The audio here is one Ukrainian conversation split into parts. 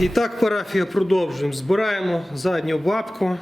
І так, парафія продовжуємо. Збираємо задню бабку.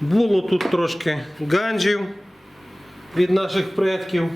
Було тут трошки ганджів від наших предків.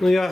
Ну, я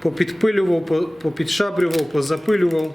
попідпилював, попідшабрював, позапилював.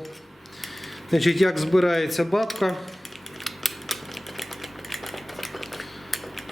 Значить, як збирається бабка.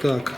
Так.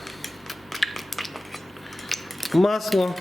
Масло.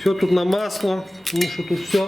Все тут на масло, тому що тут все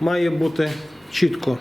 має бути чітко.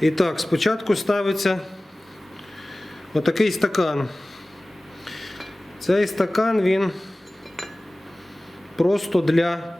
І так, спочатку ставиться отакий стакан. Цей стакан він просто для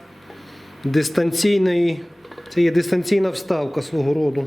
дистанційної, це є дистанційна вставка свого роду.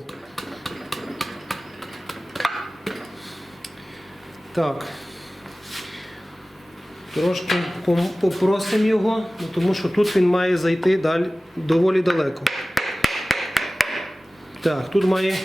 Так. Трошки попросимо його, ну, тому що тут він має зайти далі, доволі далеко. Так, тут має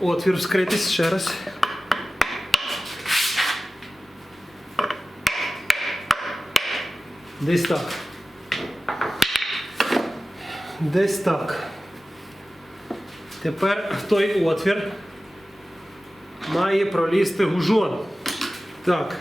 отвір вскритись ще раз. Десь так. Десь так. Тепер той отвір має пролізти гужон. Так.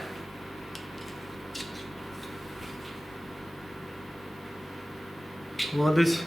Молодець.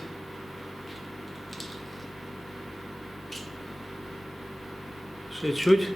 Ще чуть.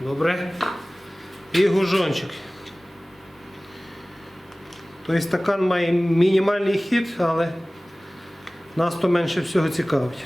Добре. І гужончик. Тобто стакан має мінімальний хід, але нас то менше всього цікавить.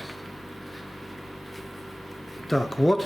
Так, от.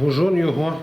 Гужон його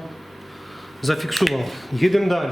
зафіксував. Їдемо далі.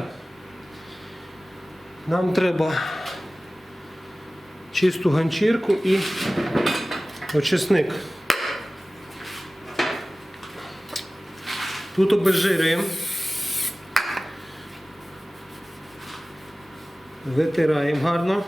Нам треба чисту ганчірку і очисник. Тут обезжирюємо. Витираємо гарно.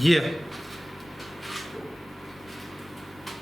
Є.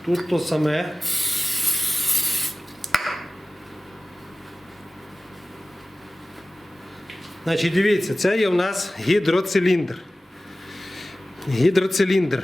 Тут то саме. Значить, дивіться, це є у нас гідроциліндр. Гідроциліндр.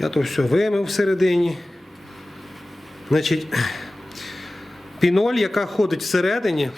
Я то все вимив всередині. Значить, піноль, яка ходить всередині,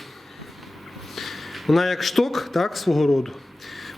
вона як шток, так, свого роду.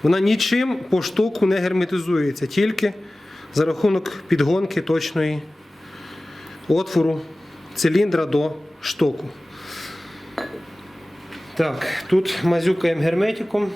Вона нічим по штоку не герметизується, тільки за рахунок підгонки точної отвору циліндра до штоку. Так, тут мазюкаємо герметиком.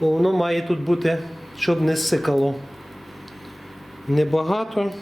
Воно має тут бути, щоб не сикало. Небагато.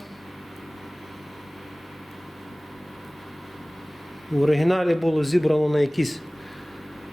В оригіналі було зібрано на якийсь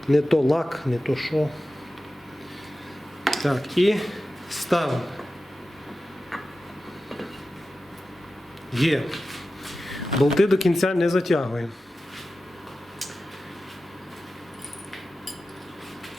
не то лак, не то що. Так, і ставимо. Є. Болти до кінця не затягуємо.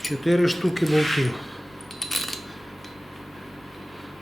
Чотири штуки болтів.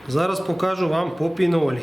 Зараз покажу вам по пінолі.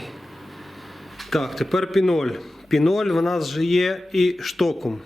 Так, тепер піноль. Піноль в нас же є і штоком.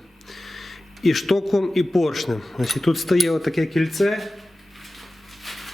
І штоком, і поршнем. Ось і тут стає отаке кільце.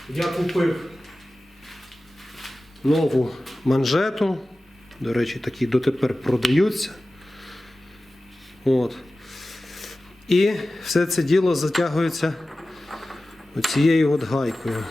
Я купив нову манжету. До речі, такі дотепер продаються. От. І все це діло затягується оцією от гайкою.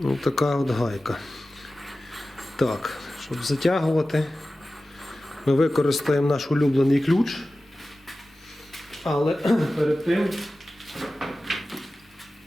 Ось така от гайка. Так, щоб затягувати, ми використаємо наш улюблений ключ. Але перед тим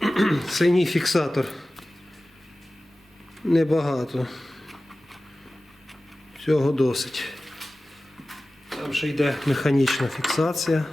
синій фіксатор. Небагато. Цього досить. Там ще йде механічна фіксація.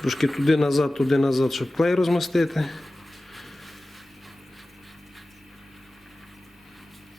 Трошки туди назад, туди назад, щоб клей розмастити.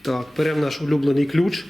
Так, беремо наш улюблений ключ.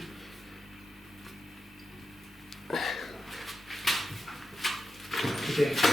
виключити.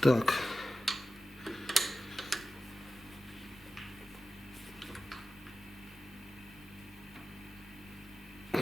Так.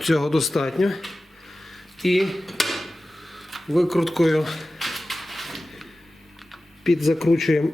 Цього достатньо. І викруткою підзакручуємо.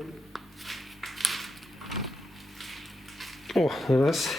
О, раз.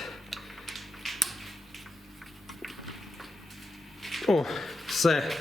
О, все.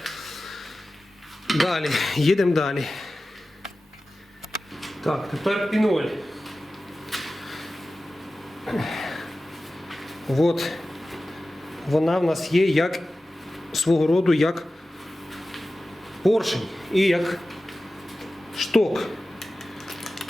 Далі, їдемо далі. Так, тепер піноль. От вона в нас є як свого роду як поршень і як шток.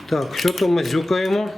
Так, що то ми зюкаємо?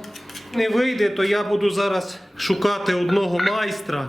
Не вийде, то я буду зараз шукати одного майстра,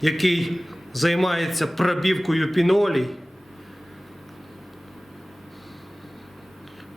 який займається пробівкою пінолій.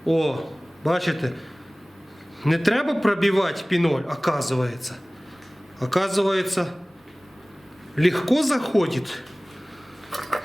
О, бачите? Не треба пробивати піноль, оказывается. Оказывается, легко заходит.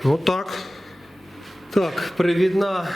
Вот так. Так, привідна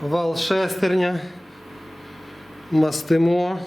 вал шестерня. Мастимо.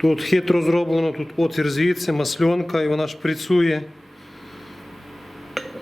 Тут хитро зроблено, тут отвір звідси, масленка, і вона шприцює.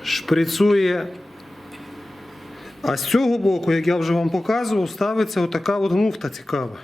Шприцює. А з цього боку, як я вже вам показував, ставиться отака от гнуфта цікава.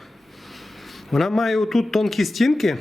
Вона має отут тонкі стінки,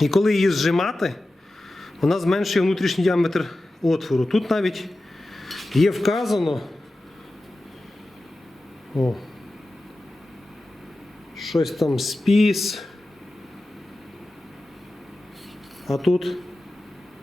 і коли її зжимати, вона зменшує внутрішній діаметр отвору. Тут навіть є вказано. О, щось там спіс. А тут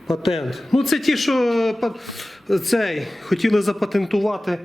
патент. Ну, це ті, що цей, хотіли запатентувати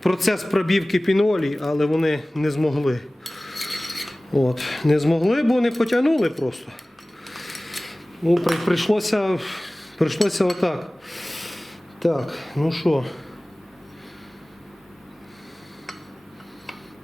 процес пробівки пінолі, але вони не змогли. От. Не змогли, бо не потягнули просто. Ну, при- прийшлося, прийшлося отак. Так, ну що.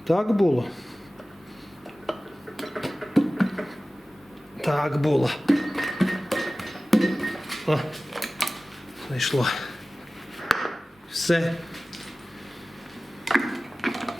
Так було. Так було. О, знайшло. Все.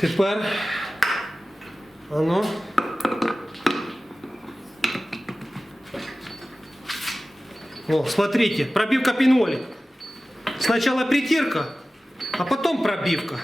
Тепер. Оно. О, смотрите, пробивка пиноли. Сначала притирка, а потом пробивка.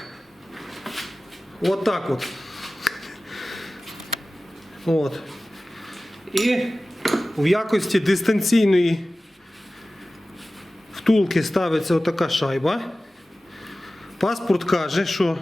Вот так вот. Вот. І в якості дистанційної втулки ставиться отака шайба. Паспорт каже, що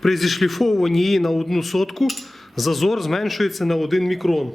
при зішліфовуванні її на одну сотку зазор зменшується на 1 мікрон.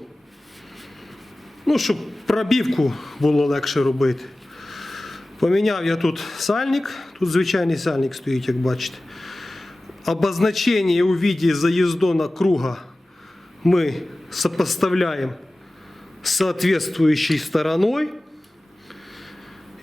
Ну, щоб пробівку було легше робити. Поміняв я тут сальник, тут звичайний сальник стоїть, як бачите. Обозначение у виде заездона круга мы сопоставляем с соответствующей стороной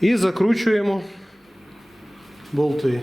и закручуємо болти.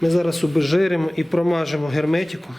Ми зараз обезжиримо і промажемо герметиком,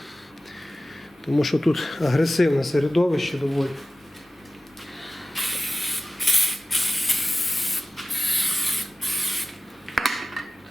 тому що тут агресивне середовище доволі.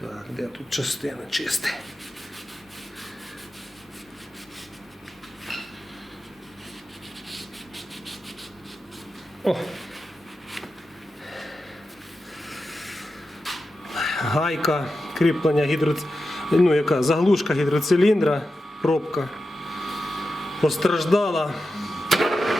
Так, де тут частина чиста? О! Гайка кріплення гідроц... ну, яка заглушка гідроциліндра, пробка постраждала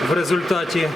в результаті.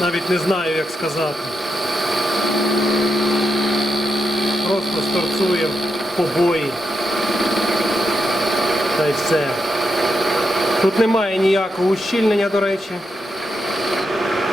Навіть не знаю, як сказати. Просто побої. Та й все. Тут немає ніякого ущільнення, до речі.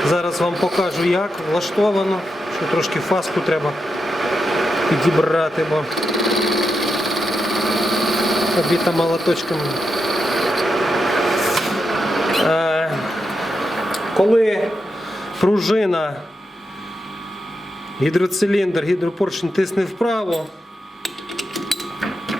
Зараз вам покажу, як влаштовано, що трошки фаску треба підібрати, бо обіта молоточками. Е, коли пружина, гідроциліндр, гідропоршень тисне вправо,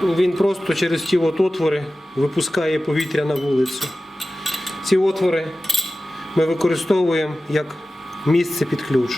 він просто через ті от отвори випускає повітря на вулицю. Ці отвори ми використовуємо як місце під ключ.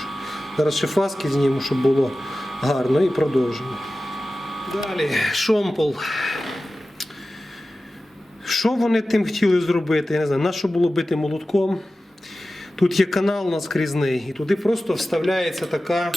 Зараз ще фаски зніму, щоб було гарно і продовжимо. Далі шомпол. Що вони тим хотіли зробити? Я не знаю, на що було бити молотком. Тут є канал наскрізний, і туди просто вставляється така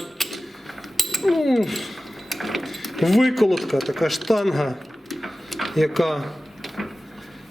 ну, виколотка, така штанга, яка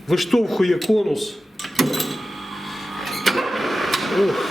виштовхує конус. Ух,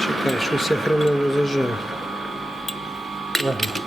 чекай, щось я хреново зажав. Ага.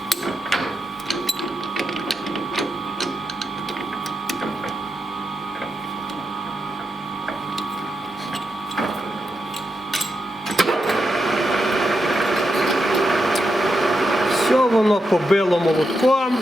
Все воно побило молотком.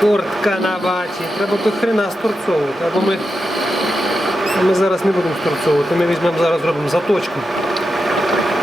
Куртка на ваті. Треба до хрена сторцовувати. Або ми, ми зараз не будемо сторцовувати, ми візьмемо зараз зробимо заточку.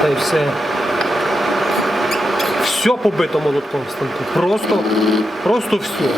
Та й все. Все побито молотком в станку. Просто, просто все.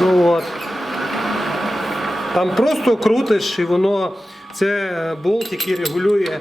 Ну от. Там просто крутиш і воно. Це болт, який регулює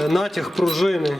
е, натяг пружини.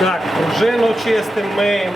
Так, пружину чистимо ми.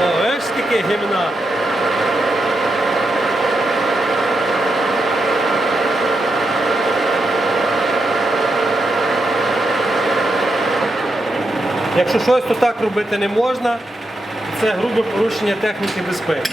О, бачиш, скільки гімна. Якщо щось, то так робити не можна. Це грубе порушення техніки безпеки.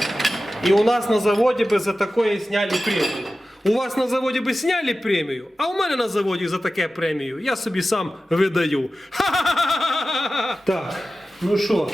І у нас на заводі би за такої зняли премію. У вас на заводі би зняли премію, а у мене на заводі за таке премію я собі сам видаю. Ха-ха-ха-ха-ха! Так, ну що,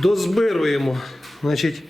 дозбируємо. Значить,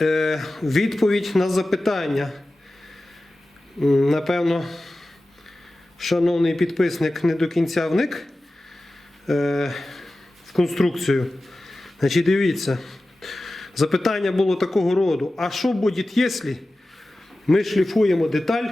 е, відповідь на запитання. Напевно, шановний підписник не до кінця вник е, в конструкцію. Значить, дивіться, запитання було такого роду: а що буде, якщо ми шліфуємо деталь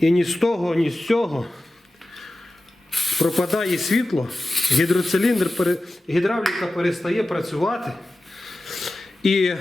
і ні з того, ні з цього пропадає світло, гідроциліндр, гідравліка перестає працювати і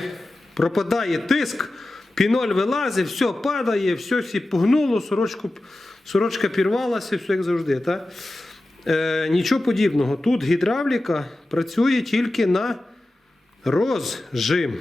пропадає тиск, піноль вилазить, все падає, все всі погнуло, сорочку, сорочка пірвалася, все як завжди. Та? Е, нічого подібного. Тут гідравліка працює тільки на розжим.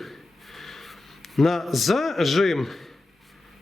На зажим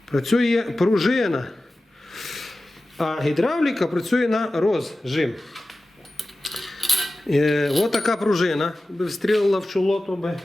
працює пружина. А гідравліка працює на розжим. Е, от така пружина. Би встрілила в чоло, то би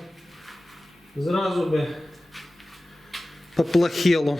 зразу би поплахело.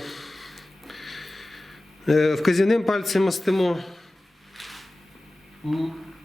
Е, Вказівним пальцем мастимо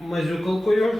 мазюкалкою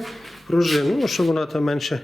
пружину, ну, щоб вона там менше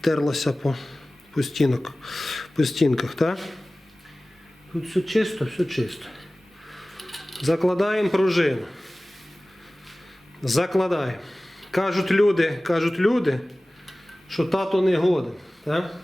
терлася по, по, стінок, по стінках. Так? Тут все чисто, все чисто. Закладаємо пружину. Закладаємо. Кажуть люди, кажуть люди, що тато не годен. Так?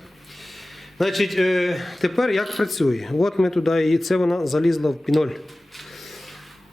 Значить, е, тепер як працює? От ми туди її, це вона залізла в піноль.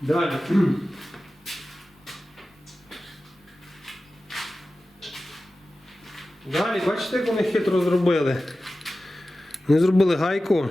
Далі. Далі, бачите, як вони хитро зробили? Вони зробили гайку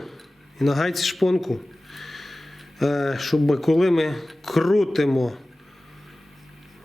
і на гайці шпонку. Е, щоб коли ми крутимо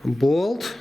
болт,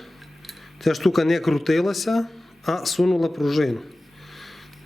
ця штука не крутилася, а сунула пружину.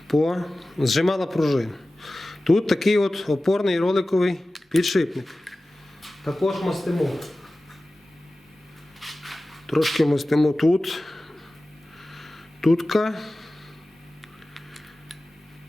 По, зжимала пружину. Тут такий от опорний роликовий підшипник. Також мастимо. Трошки мастимо тут. Тутка.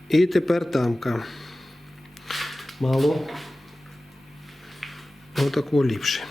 І тепер тамка. Мало. Отако ліпше.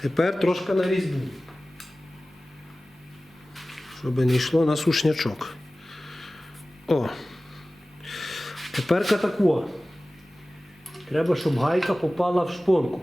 Тепер трошки на різьбу. Щоб не йшло на сушнячок. О. Тепер катакво. Треба, щоб гайка попала в шпонку.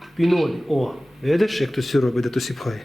В пінолі. О, видиш, як то все робить, де то сіпхає.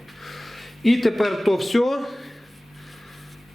І тепер то все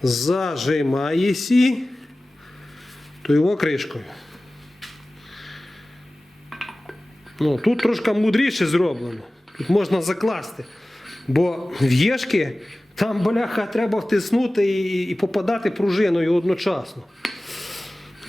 зажимаєсі то його кришкою. Ну, тут трошки мудріше зроблено. Тут можна закласти. Бо в єшки там бляха треба втиснути і, і попадати пружиною одночасно.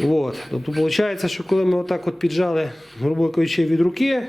От. Тобто виходить, що коли ми отак от піджали, грубо кажучи, від руки,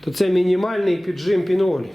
то це мінімальний піджим пінолі.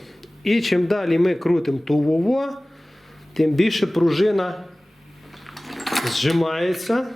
І чим далі ми крутимо тулово, тим більше пружина зжимається.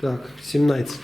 Так, 17.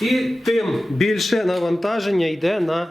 І тим більше навантаження йде на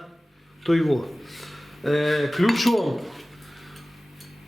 той тойво. Е, ключом.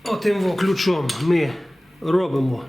Отим ключом ми робимо.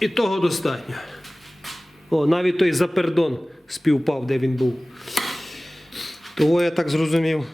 І того достатньо. О, навіть той запердон співпав, де він був. Того я так зрозумів.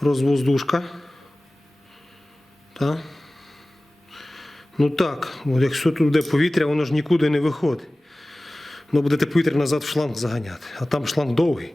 Розвоздушка. Так. Ну так, от якщо тут буде повітря, воно ж нікуди не виходить. Воно буде те повітря назад в шланг заганяти, а там шланг довгий.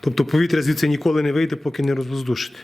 Тобто повітря звідси ніколи не вийде, поки не розвоздушити.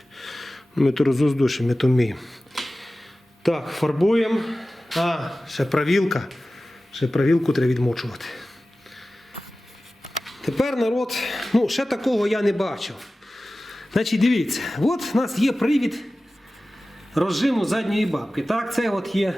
Ми то розвоздушимо, ми то вміємо. Так, фарбуємо. А, ще правілка. Ще правілку треба відмочувати. Тепер народ, ну, ще такого я не бачив. Значить, дивіться, от у нас є привід розжиму задньої бабки. Так, це от є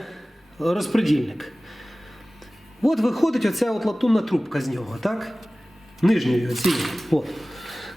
розпредільник. От виходить оця от латунна трубка з нього, так? Нижньої оцієї. От.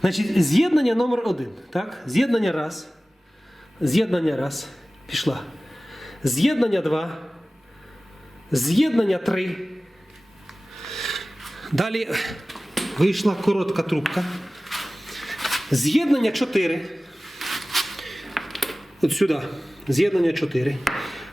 Значить, з'єднання номер один. Так? З'єднання раз. З'єднання раз. Пішла. З'єднання два. З'єднання три. Далі вийшла коротка трубка. З'єднання 4. От сюди. З'єднання 4.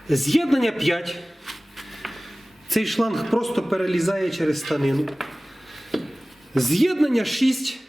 З'єднання 5. Цей шланг просто перелізає через станину. З'єднання 6.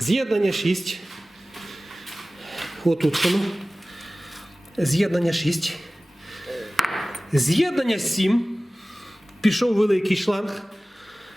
З'єднання 6. Отут воно. З'єднання 6. З'єднання 7. Пішов великий шланг.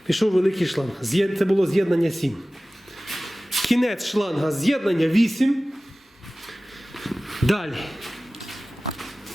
Пішов великий шланг. Це було з'єднання 7. Кінець шланга з'єднання 8. Далі.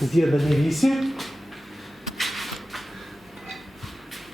З'єднання 8.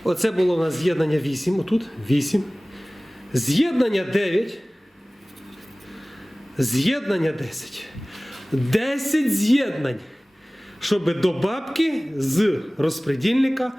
Оце було у нас з'єднання 8. Отут 8. З'єднання 9. З'єднання 10. 10 з'єднань. Щоб до бабки з розпредільника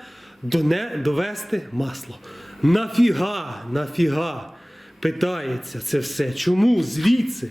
довести масло. Нафіга, нафіга питається це все. Чому звідси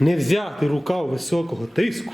не взяти рукав високого тиску,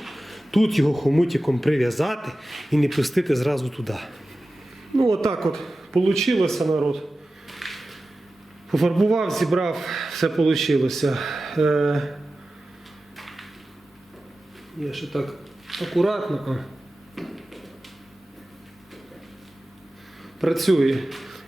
тут його хомутиком прив'язати і не пустити зразу туди. Ну, отак от получилося народ. Пофарбував, зібрав, все вийшло. Е... Я ще так акуратно. Працює.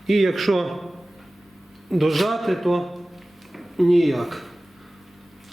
І якщо дожати, то ніяк.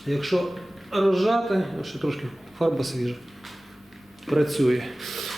Якщо розжати, ще трошки фарба свіжа. Працює.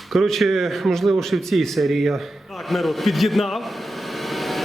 Коротше, можливо, ще в цій серії я так, народ під'єднав.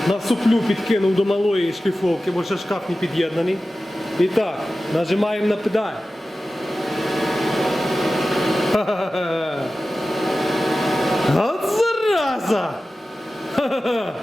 На суплю підкинув до малої шліфовки, бо ще шкаф не під'єднаний. І так, нажимаємо на педаль. Ха-ха-ха. От зараза! Ха-ха-ха.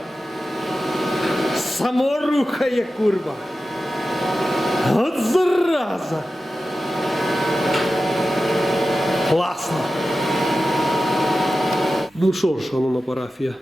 Само рухає курва. От зараза! Класно! Ну що ж, шановна парафія.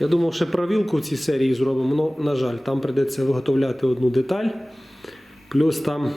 Я думав, ще правілку в цій серії зробимо, але, на жаль, там прийдеться виготовляти одну деталь. Плюс там,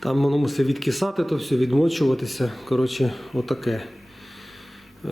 там воно мусить відкисати, то все, відмочуватися. Коротше, отаке.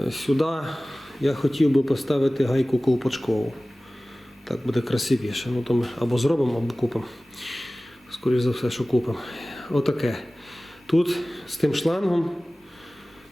Е, Сюди я хотів би поставити гайку ковпачкову. Так буде красивіше. Ну, то або зробимо, або купимо. Скоріше за все, що купимо. Отаке. Тут з тим шлангом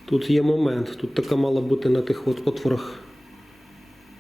Тут є момент. Тут така мала бути на тих от отворах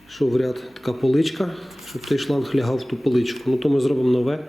що в ряд така поличка, щоб той шланг лягав в ту поличку. Ну то ми зробимо нове,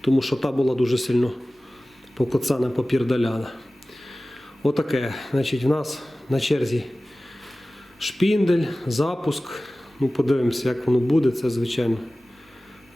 тому що та була дуже сильно покоцана попірдаляна. Отаке. Значить, в нас на черзі шпіндель, запуск. Ну, подивимося, як воно буде. Це, звичайно,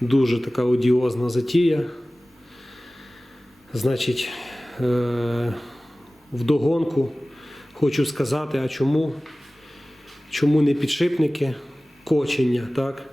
дуже така одіозна затія. Значить, вдогонку хочу сказати, а чому? Чому не підшипники? Кочення, так?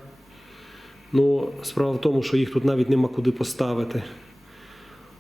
Ну, справа в тому, що їх тут навіть нема куди поставити.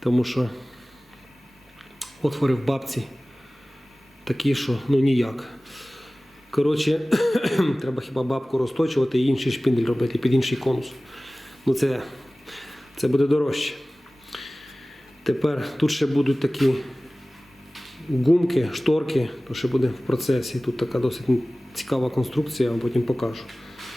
Тому що отвори в бабці такі, що ну ніяк. Коротше, треба хіба бабку розточувати і інший шпіндель робити під інший конус. Ну це, це буде дорожче. Тепер тут ще будуть такі гумки, шторки, то ще буде в процесі. Тут така досить цікава конструкція, я вам потім покажу.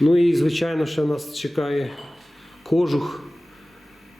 Ну і, звичайно, ще нас чекає кожух,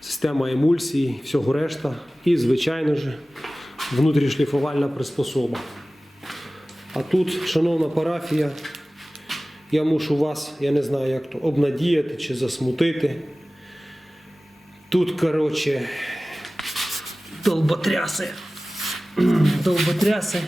система емульсії, всього решта. І, звичайно ж, внутрішліфувальна приспособа. А тут, шановна парафія, я мушу вас, я не знаю, як то, обнадіяти чи засмутити. Тут, коротше, долботряси. Долботряси.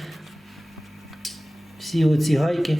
Всі оці гайки.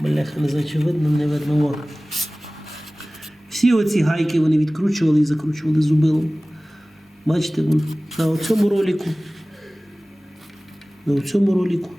Бляха, не знаю, чи видно, не видно. О. Всі оці гайки вони відкручували і закручували зубилом. Бачите, вон, на цьому ролику, на цьому ролику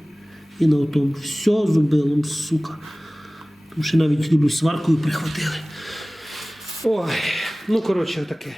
і на тому. Все зубилом, сука. Тому що навіть люблю сваркою прихватили. Ой, ну коротше, таке.